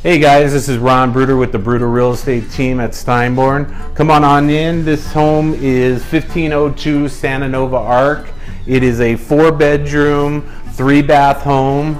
Hey guys, this is Ron Bruder with the Bruder Real Estate team at Steinborn. Come on on in. This home is 1502 Santanova Arc. It is a four bedroom, three bath home.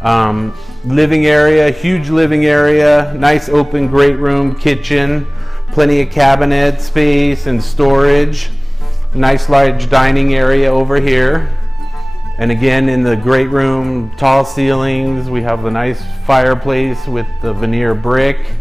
Um, living area, huge living area, nice open great room, kitchen, plenty of cabinet space and storage. Nice large dining area over here. And again, in the great room, tall ceilings. We have the nice fireplace with the veneer brick.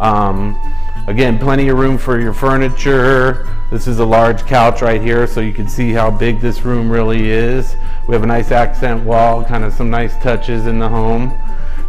Um, again, plenty of room for your furniture. This is a large couch right here, so you can see how big this room really is. We have a nice accent wall, kind of some nice touches in the home.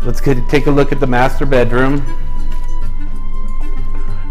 Let's take a look at the master bedroom.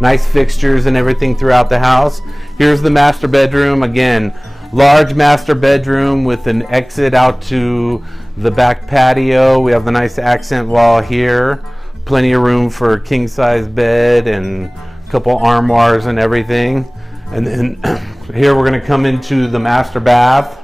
Nice fixtures and everything throughout the house. Here's the master bedroom. Again, large master bedroom with an exit out to the back patio. We have a nice accent wall here. Plenty of room for a king size bed and a couple armoires and everything. And then here we're gonna come into the master bath.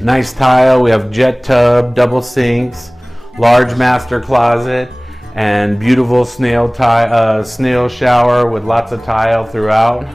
Nice tile, we have jet tub, double sinks, large master closet, and beautiful snail, tile, uh, snail shower with lots of tile throughout.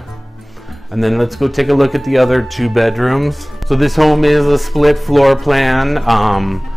And then let's go take a look at the other two bedrooms. So this home is a split floor plan. Um,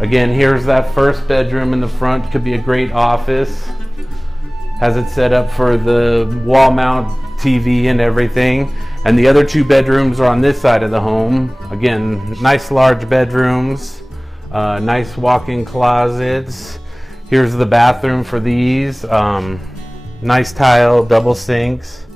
again, here's that first bedroom in the front. Could be a great office. Has it set up for the wall mount TV and everything. And the other two bedrooms are on this side of the home. Again, nice large bedrooms, uh, nice walk-in closets. Here's the bathroom for these. Um, nice tile, double sinks.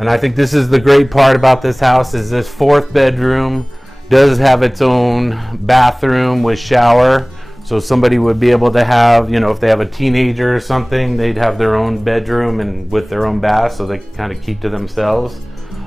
And I think this is the great part about this house is this fourth bedroom does have its own bathroom with shower. So somebody would be able to have, you know, if they have a teenager or something, they'd have their own bedroom and with their own bath so they can kind of keep to themselves.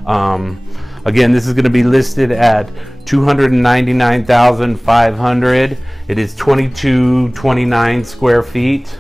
Um, again, this is going to be listed at 299,500. It is 2229 square feet.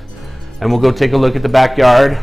And we'll go take a look at the backyard.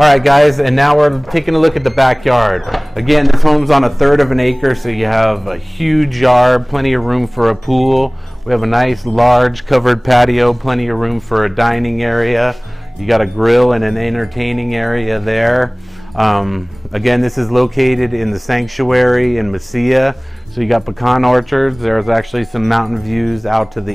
All right, guys, and now we're taking a look at the backyard. Again, this home's on a third of an acre, so you have a huge yard, plenty of room for a pool. We have a nice, large, covered patio, plenty of room for a dining area. You got a grill and an entertaining area there. Um, again, this is located in the sanctuary in Mesilla. So you got pecan orchards. There's actually some mountain views out to the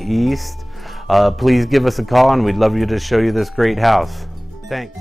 east. Uh, please give us a call and we'd love you to show you this great house. Thanks.